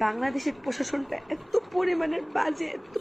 বাংলাদেশের প্রশাসনটা এত পরিমাণের বাজে, এত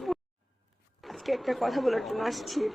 আজকে একটা কথা বলার জন্য আসছি।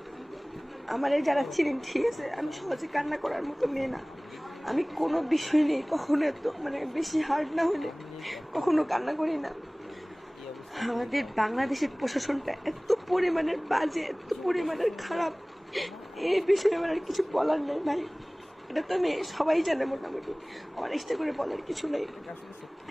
আমার এই যারা ছিলেন ঠিক আছে, আমি সহজে কান্না করার মতো মেয়ে না। আমি কোনো বিষয় নেই কখনো এত মানে বেশি হার্ড না হলে কখনো কান্না করি না। আমাদের বাংলাদেশের প্রশাসনটা এত পরিমাণের বাজে, এত পরিমাণের খারাপ। এই বিষয়ে আমার আর কিছু বলার নেই ভাই। এটা তো আমি সবাই জানে মোটামুটি। আমার এক্সট্রা করে বলার কিছু নেই।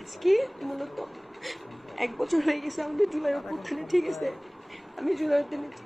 আজকে মূলত এক বছর হয়ে গেছে আমাদের জুলাই অভ্যুত্থানে, ঠিক আছে? আমি জুলাই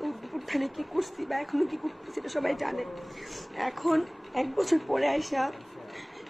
অভ্যুত্থানে কী করছি বা এখনও কী করতেছি সেটা সবাই জানে। এখন এক বছর পরে আসা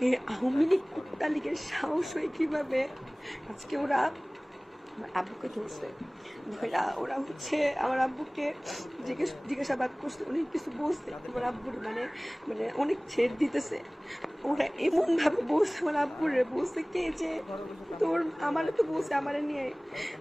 এই আওয়ামী লীগ কুত্তা লীগের সাহস হয়ে কীভাবে আজকে ওরা আমার আব্বুকে ধরছে। ধরা ওরা হচ্ছে আমার আব্বুকে জিজ্ঞেস জিজ্ঞাসাবাদ করছে অনেক কিছু বলছে। আমার আব্বুর মানে মানে অনেক ছেড় দিতেছে। ওরা এমন ভাবে বলছে, আমার আব্বুরে বলছে কে যে তোর আমার তো বলছে আমার নিয়ে।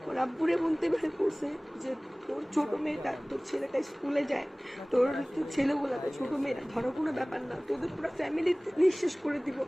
ওর আব্বুরে বলতে পারে বলছে যে তোর ছোট মেয়েটা তোর ছেলেটা স্কুলে যায়। তোর তোর ছেলেগুলো ছোট মেয়েরা, ধরো কোনো ব্যাপার না, তোদের পুরো ফ্যামিলি নিঃশেষ করে দিব।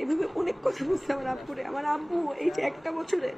এইভাবে অনেক কথা বলছে আমার আব্বুরে। আমার আব্বু এই যে একটা বছরে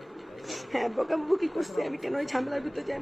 হ্যাঁ করছে। আমি কেন ওই ঝামেলার যাই?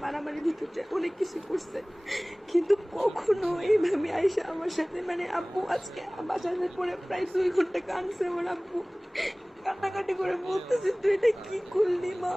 ভিতর যাই? অনেক কিছু করছে। কিন্তু কখনো আমার সাথে মানে আব্বু আজকে বাসার পরে প্রায় দুই ঘণ্টা কানছে আমার আব্বু। কান্নাকাটি করে বলতেছে, তুই এটা কি করলি মা?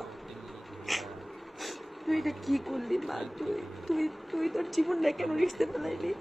তুই এটা কি করলি মা? তুই তুই তুই তোর জীবনটা কেন রিক্সতে ফেলাইলি?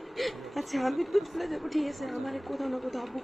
আচ্ছা আমি তো চলে যাব, ঠিক আছে। আমার কোথাও না কোথাও আব্বু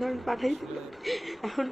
ধরেন পাঠাই দিল। এখন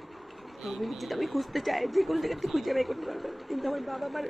যেটা আমি খুঁজতে চাই, যে কোনো জায়গাতে খুঁজে বের করতে পারবে। কিন্তু আমার বাবা, আমার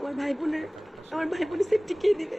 আমার ভাই বোনের আমার ভাই বোনের সেফটি কে দিবে?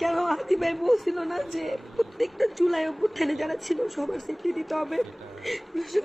কেন হাতি ভাই বলছিল না যে প্রত্যেকটা চুলায় অভ্যুত্থানে যারা ছিল, সবার সেফটি দিতে হবে?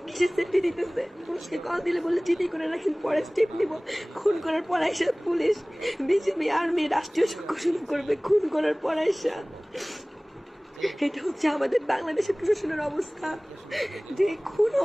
কিসের সেফটি দিতেছে? পুলিশকে কল দিলে বলে চিঠি করে রাখেন, পরে স্টেপ নিব। খুন করার পর আইসা পুলিশ, বিজেপি আর্মি রাষ্ট্রীয় সংঘ শুরু করবে খুন করার পর আইসা এটা হচ্ছে আমাদের বাংলাদেশের প্রশাসনের অবস্থা। যে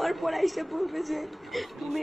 হওয়ার পর আইসা বলবে যে, তুমি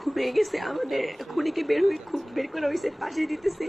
খুব গেছে, আমাদের খুনিকে বের হয়ে খুব বের করা হয়েছে পাশে দিতেছে।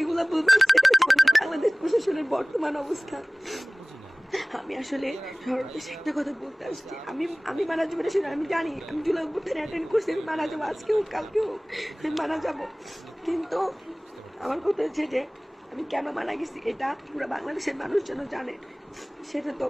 এগুলো বলবে বাংলাদেশ প্রশাসনের বর্তমান অবস্থা। আমি আসলে সর্বশেষ একটা কথা বলতে আসছি। আমি আমি মারা যাব না সেটা আমি জানি। আমি জুলাই অভ্যুত্থানে অ্যাটেন্ড করছি, আমি মারা যাব আজকেও কালকেও আমি মারা যাব। কিন্তু আমার কথা হচ্ছে যে, আমি কেন মারা গেছি, এটা পুরো বাংলাদেশের মানুষ যেন জানে, সেটা তো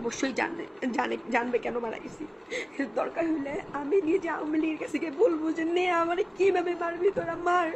অবশ্যই জানবে জানে, জানবে কেন মারা গেছি। দরকার হলে আমি নিজে আওয়ামী লীগের কাছে গিয়ে বলব যে, নে, আমার কীভাবে মারবি তোরা? মার।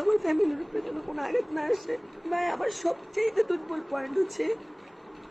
আমার ফ্যামিলির উপরে যেন কোনো আঘাত না আসে। ভাই, আমার সবচেয়ে দুর্বল পয়েন্ট হচ্ছে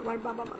আমার বাবা মা।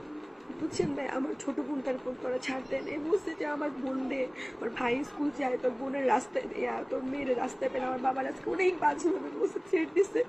বুঝছেন ভাই, আমার ছোট বোনটার উপর তোরা ছাড় দেন এ বলছে যে, আমার বোন দে, আমার ভাই স্কুল যায়, তোর বোনের রাস্তায় তোর মেয়ের রাস্তায় পেলে আমার বাবার আজকে অনেক বাজেভাবে বসে ছেড়ে দিছে।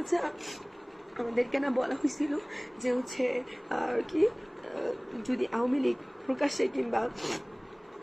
আচ্ছা আমাদেরকে না বলা হয়েছিল যে হচ্ছে আর কি? যদি আওয়ামী লীগ প্রকাশ্যে কিংবা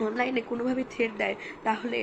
অনলাইনে কোনোভাবে থ্রেট দেয়, তাহলে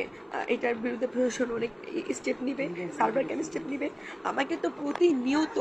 এটার বিরুদ্ধে প্রশাসন অনেক স্টেপ নিবে সার্ভার কেন স্টেপ নিবে। আমাকে তো প্রতিনিয়ত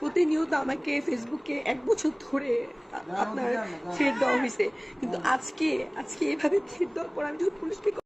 প্রতিনিয়ত আমাকে ফেসবুকে এক বছর ধরে আপনার থ্রেট দেওয়া হয়েছে কিন্তু আজকে আজকে এভাবে থ্রেট দেওয়ার পর আমি যখন পুলিশকে